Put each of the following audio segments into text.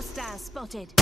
Hostile spotted.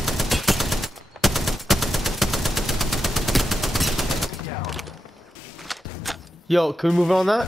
Yo, can we move on that?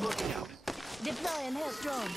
Good looking out. Deploying health drone.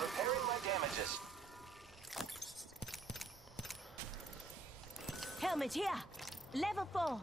Repairing my damages. Helmet here. Level four.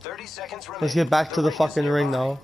30 seconds remaining. Let's get back to the ring is fucking ring nearby. now.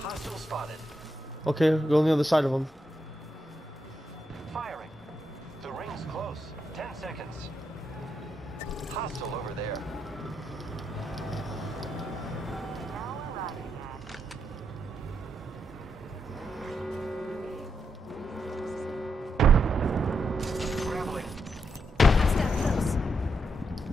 Hostile spotted. Okay, go on the other side of him.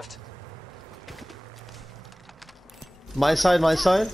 Left. My side, my side.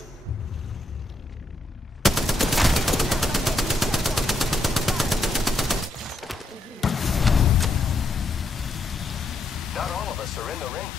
Not all of us are in the ring.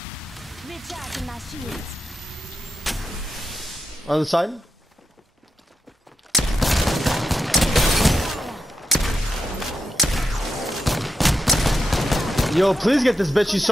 Recharging my shields. Other side. Yo, please get this bitch. She's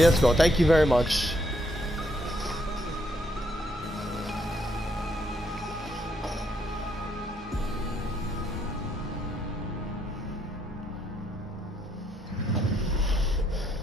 Let's go. Thank you very much.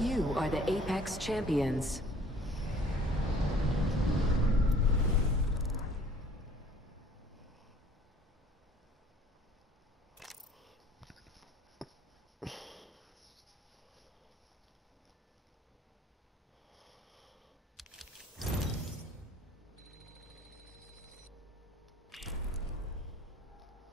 You are the Apex Champions.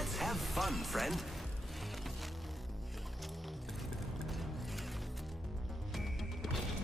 Let's have fun, friend.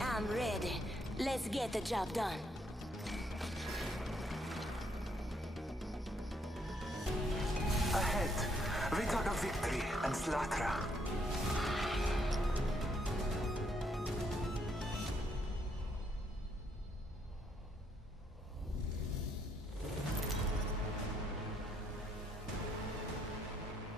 I'm ready. Let's get the job done. Ahead, we talk of victory and slaughter.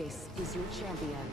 This is your champion.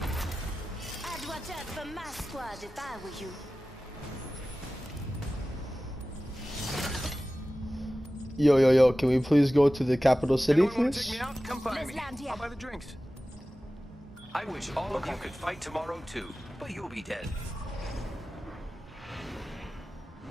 I'd watch out for my squad if I were you. Yo, yo, yo. Can we please go to the capital city, Anyone please? me out? Come find me. I'll buy the drinks. I wish all of you could fight tomorrow too, but you'll be dead.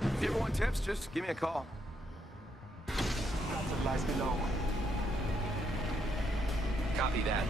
If you ever want tips, just give me a call. Castle lies below. Copy that.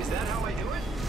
Is that how I do it?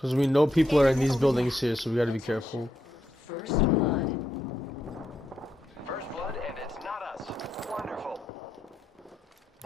Because we know people are in these buildings here, so we gotta be careful. First blood. First blood, and it's not us. Wonderful.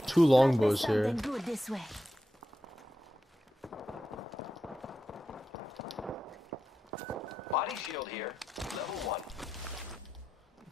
Two Might be longbows here. Good this way. Body shield here. Level one.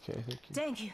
Okay, thank you. Thank you.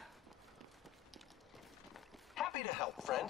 Happy to help, friend.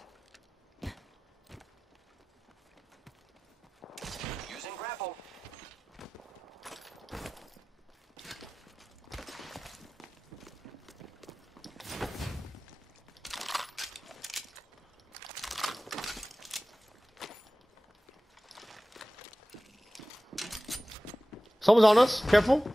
Someone's on us. Careful.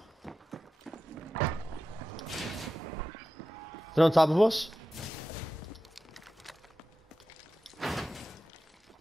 They're on top of us.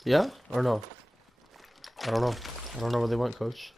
Yeah or no? I don't know. I don't know where they went, coach.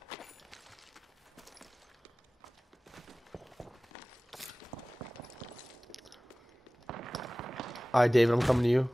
Alright, David, I'm coming to you.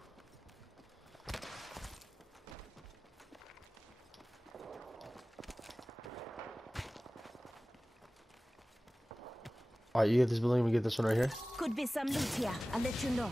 Alright, you get this building, we get this one right here. Could be some loot here. I'll let you know.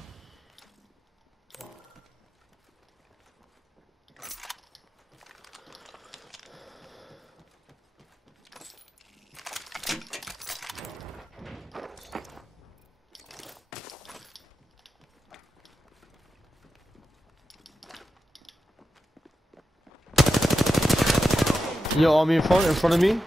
Yo, on me in front, in front of me.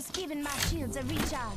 Just giving my shields a recharge.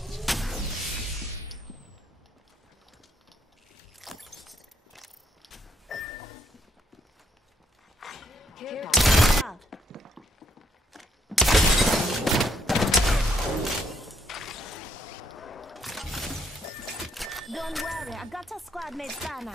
Don't worry, I got a squad mate's banner.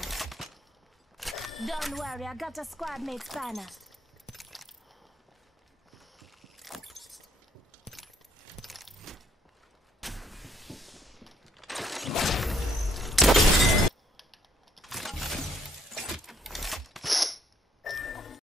Don't worry, I got a squad mate's banner.